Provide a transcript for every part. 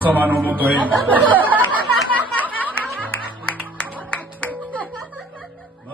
様のもとへ。ま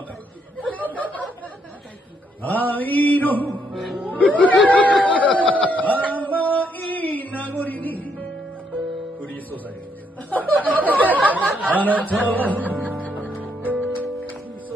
た。愛の。甘い名残に。フリー素材あなたは。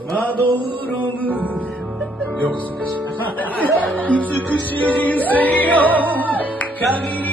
窓うろむようこそ美しい人生よ限り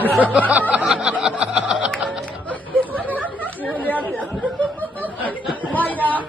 いな。愛は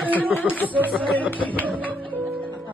風のささやき